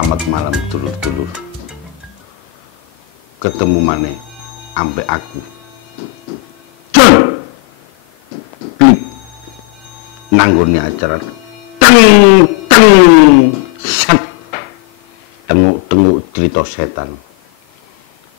selamat malam dulur-dulur. Ketemu maneh ambek aku. Jol klik Nanggone acara. Teng teng! Set! Tenguk tenguk cerita setan.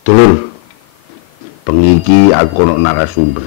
Dulur pengiki aku kono narasumber.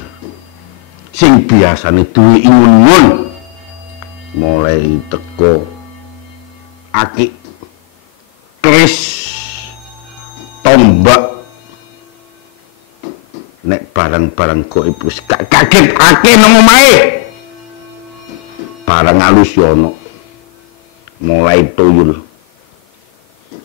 Sing biasane duwe duit ingun mulai teko akik nek barang-barang gaib wis gak kaget ake nang omahe barang alus yo ono. Mulai tuyul.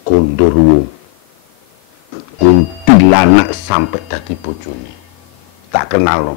Kondorwo kuntilanak sampai dadi bojone. Tak kenal lo.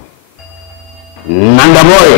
Nanda boy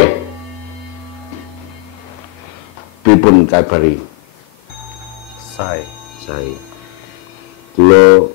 pripun kabari? Saya. saya kula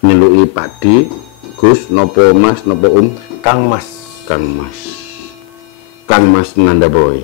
nyeluki Pak Gus nopo Mas nopo Om Kang Mas. Kang Mas. Kang Mas Nanda Boy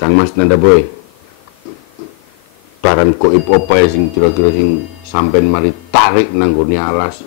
Kang Mas Nanda Boy barang goib apa ya sing kira-kira sing sampean mari tarik nanggone alas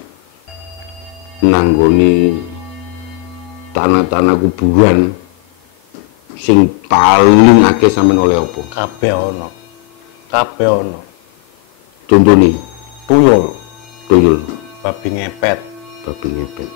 nanggone tanah-tanah kuburan sing paling akeh sampean oleh apa Kabeh ono. Kabeh ono. contohnya Tuyul, tuyul babi ngepet, babi ngepet.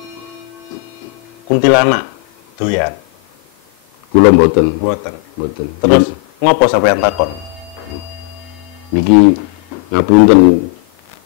Kuntilanak, doyan, kula mboten. Buatan. mboten. Terus ngopo sampean takon? niki ngapunten.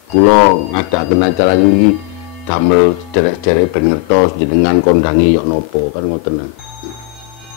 Kula ngadaken acara niki damel derek-derek ben ngertos jenengan kondangi yok nopo kan ngoten.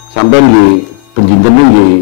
Sampeyan nggih penjinten nggih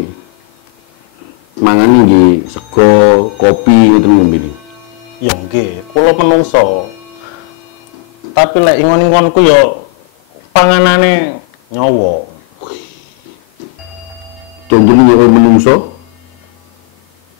mangan nggih sego kopi ngoten ngombe niki Ya nggih, kula menungso. Tapi lek ingon-ingonku ya panganane nyawa. contohnya nggih menungso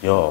Ya,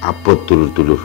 apa dulur-dulur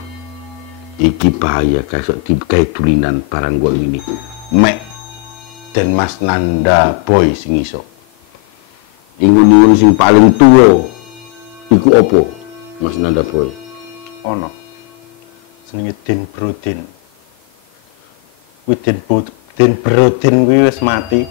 iki bahaya kasok digawe dulinan barang gua ini mek dan Mas Nanda Boy sing iso ingun-ingun sing paling tua iku apa Mas Nanda Boy ono. Jenenge Din Brodin. Kuwi Bro- Din Brodin kuwi wis mati.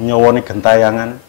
Nyawane gentayangan.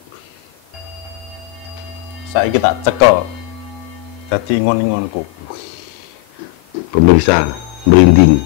Saiki tak cekel. Dadi ingon-ingonku. pemirsa merinding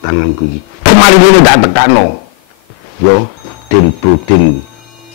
tanganku iki kemarin ini tak tekano yo den Brodin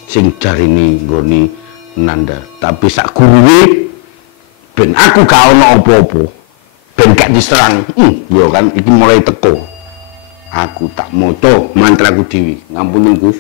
sing jarine nggone Nanda tapi sak gurune ben aku gak ono apa-apa ben gak diserang. Hmm, yo kan iki mulai teko. Aku tak moto mantraku dewi. Ngampun Gus.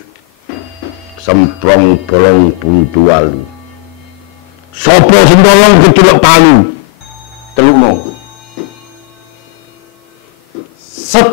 Semprong bolong buntu walu sapa sing tolong ketuluk palu? Telukno Set.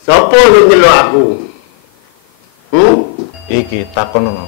Sopo sing nyeluk aku? Hmm? Iki takon ono.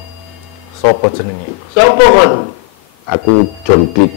Sopo jenenge? Sopo kon? aku John Kowe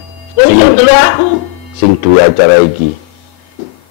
sing, nyeluk aku. sing duwe acara iki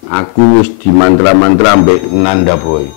aku wis dimantra-mantra ambek Nanda Boy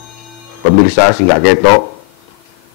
pemirsa sing gak ketok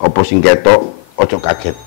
apa sing ketok ojo kaget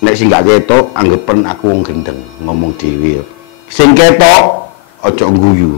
nek sing gak ketok anggapan aku wong gendeng ngomong dhewe sing ketok ojo guyu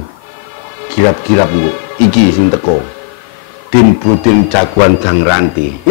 kirap-kirap engko iki sing teko Din Budin jagoan Gang Ranti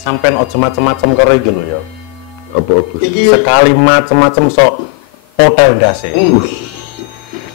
Sampean aja macem-macem karo iki lho ya. apa Iki Sekali macem-macem sok hotel ndase.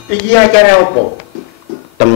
iki acara apa? teng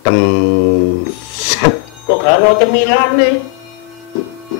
teng set Kok gak ono cemilane?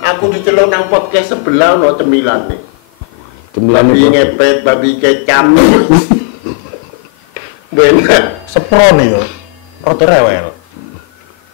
Aku diceluk nang podcast sebelah ono cemilane. cemilane Babi ngepet, babi kecam. Bener. Seprone ya. Rada rewel.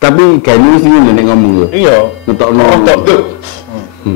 Tapi gani sih nenek ngomong yo. Iya. Ngetokno. Rada Tuh.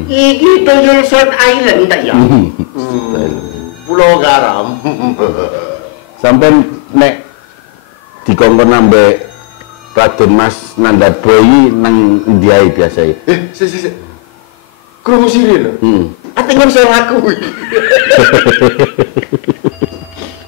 Iki tuyul Short Island tak ya? Hmm. Pulau Garam. Sampai nek dikongkon ambek Raden Mas Nanda Boy nang Indiai biasa Eh, si si si. Krungu sini lho. Hmm. Artinya bisa ngaku.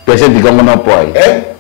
Biasa dikongkon apa ae? Eh?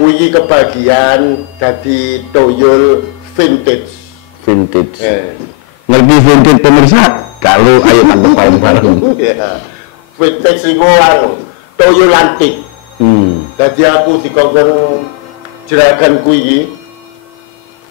Aku iki kebagian dadi toyol vintage. Vintage. Eh. Ngerti vintage pemirsa? Kalau ayo tangkep bareng-bareng. Ya. Vintage iku anu toyol antik. Hmm. Dadi aku dikongkon jeraganku iki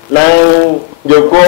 nang Joko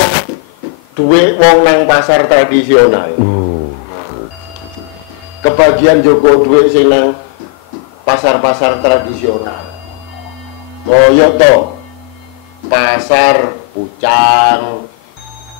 duwe wong nang pasar tradisional. Uh. Kebagian Joko duwe sing nang pasar-pasar tradisional. Koyo to. Pasar Pucang,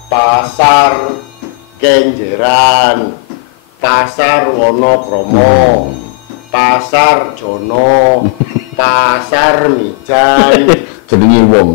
pasar Kenjeran, pasar Wonokromo, pasar Jono, pasar Mijan. Jenenge wong.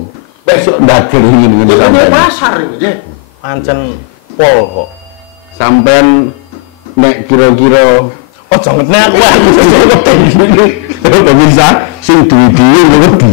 Besok dengan Itu sampean. pasar iki. Pancen pol kok. Sampean nek kira-kira Oh, jangan aku. pemirsa sing duwe dhewe ngerti.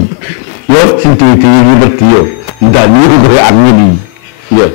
Yo sing duwe dhewe ngerti yo. Ndani kowe. Yo.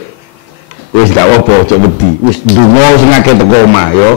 Wis gak apa aja wedi. Wis ndonga sing akeh teko omah yo.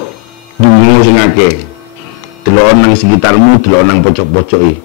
Ndonga sing akeh. Delok nang sekitarmu, delok nang pojok-pojoke.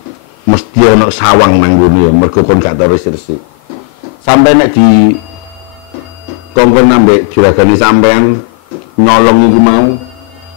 Mesti ana sawang nang ngene yo, mergo kon gak tau resik-resik. Sampai nek di kongkon ambek juragane sampean nyolong iku mau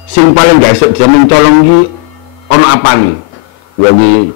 sing paling gak esuk jamin colong iki apa wangi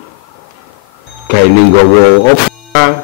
gaene nggawa apa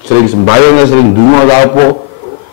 sering sembayang ya, sering donga ta apa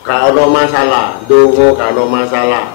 Gak ono masalah, gak ono masalah.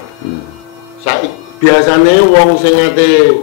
Saik biasane wong sing ate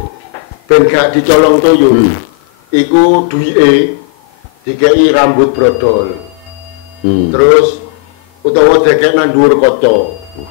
ben gak dicolong tuyul. Iku duwike dikei rambut brodol. hmm. Terus utawa dekek nang dhuwur kaca.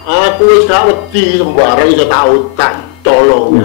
Aku wis gak wedi sembarang iso tak tolong.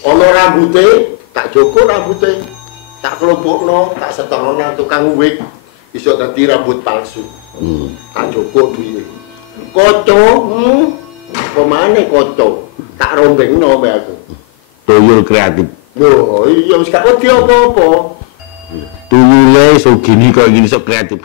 Ana rambute tak joko rambute. Tak kelompokno, tak setono nang tukang wig iso dadi rambut palsu. Hmm. tak cukup duwe. Koco, hmm, pemane koco? Tak rombengno mbek aku. tuyul kreatif Lho, iya wis gak wedi apa-apa. tuyule iso gini kok gini sok kreatif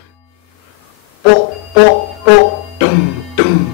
Pok pok pok dem dem.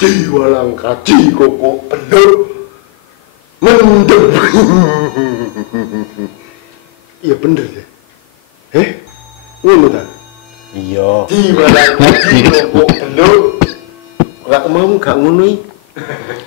Jiwa langka ji koko bener. Mendem. Iya bener ya. Eh? Ngono ta? Iya. Jiwa langka ji koko bener. Gak mau gak ngono.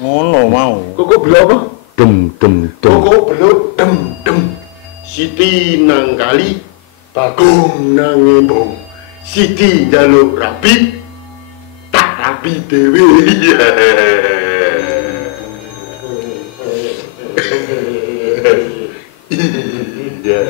Ngono mau. Koko belo apa? dem dem dem Koko belum dem dem. Siti nang kali, bagong nang embong. Siti jaluk rapi, tak rapi dewe. Iya. Iya.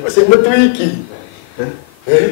Masih metu iki. Eh? Eh?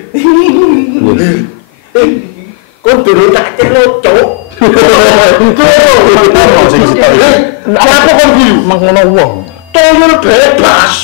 Kok durung tak celocok? Apa sing sitok iki? Apa kon biru? Mang ngono wong. Toyol bebas.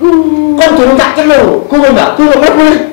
Kon durung tak celo. Kuwi enggak, kuwi enggak boleh. Hmm,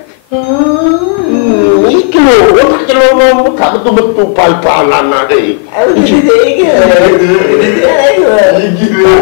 iki lho, tak gak metu-metu bal-balan ade. Iki. Iki lho.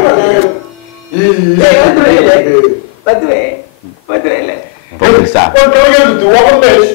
pemirsa Kon toyol dua kemes.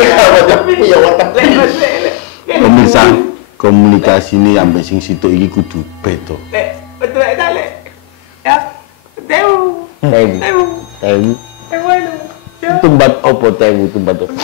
Ya watak. pemirsa komunikasi ini sampai sing situ iki kudu beda tewu tewu tumbat opo tewu tumbat opo?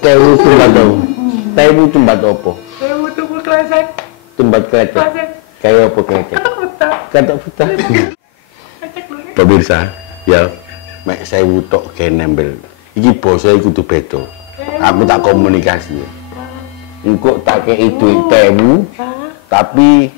Tewu tumbat opo? Tewu tumbat opo? Tumbat kretek kayak apa kretek kata buta pemirsa ya mek saya tok kayak nembel iki basa kudu beda. Aku tak komunikasi. Ya engko tak kei duit tewu tapi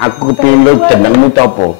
aku kepilih jenengmu topo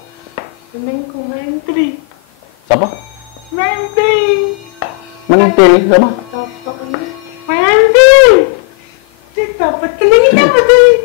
siapa? Mentil siapa?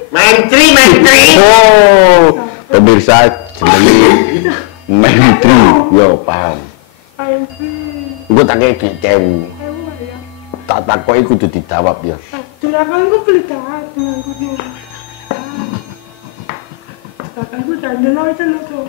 Menteri, menteri. oh pemirsa jenenge mentri yo paham. Engko tak duit tewu tak takoki kudu dijawab ya Tulakan ko pelitan, tulakan ko dulu. Tulakan ko dyan, dalawa sa luto.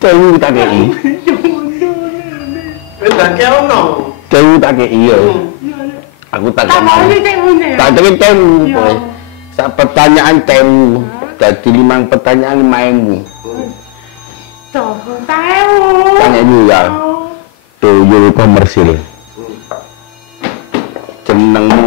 Tewu tak kei dan ke ono. Sewu tak kei iya. Aku tak Tak kei. Tak kei temu. Kowe. Sak pertanyaan temu. Dadi limang pertanyaan lima emu. Tuh, tahu. Tanya dulu ya. Tuyul komersil.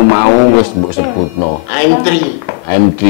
Mau wis mbok sebutno. I'm three. M3.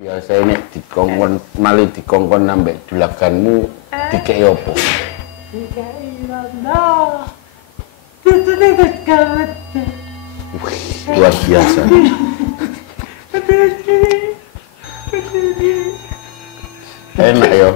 Biasa nek dikongkon malih dikongkon nambah opo? Ilah. Itu nih kawat. Wih, luar biasa. Enak yo.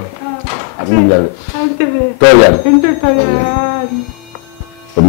Aku njaluk. Ante be. Doyan.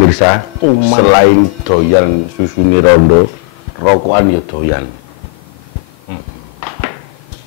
Pemirsa, selain doyan susu rondo, rokokan ya doyan.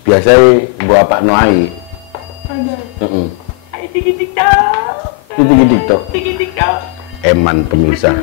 Biasanya buat Pak Noai, tok. Tok. Eman pemirsa.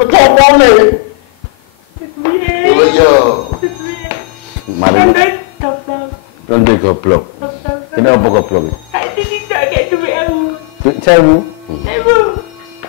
Kecopo nih. Oh iya. Piye? Mari goblok. Kenapa goblok? Ayo tik tik tok kayak duit aku. Duit sewu.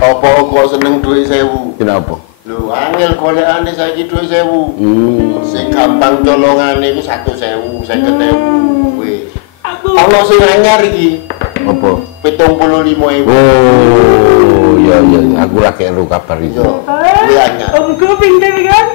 Apa kok seneng duit sewu? Kenapa? Lho, angel golekane saiki duit sewu. Hmm. Sing gampang colongane iku 100.000, 50.000. Wis. Aku. Ono sing anyar iki. Apa? 75.000. Oh, iya iya, aku lagi elu kabar itu. Iya. Kuwi anyar. Om gue pinter kan?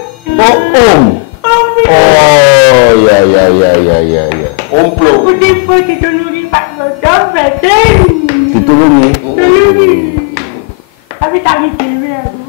Oh, om. Om. Oh, iya iya iya iya iya iya. Omplo. Tipe ditulungi Pak Lodong, Bedeng. Ditulungi. Tulungi. tapi tangi dewe aku.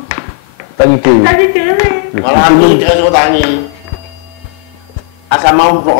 Tangi dewe. Tangi dewe. Malah aku dhewe sing tangi. Asam mau bro.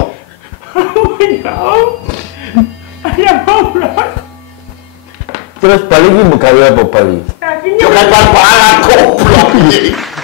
Ya Allah. Terus balik iki megawe apa bali? Tapi nyok. Kok kan bal balak goblok.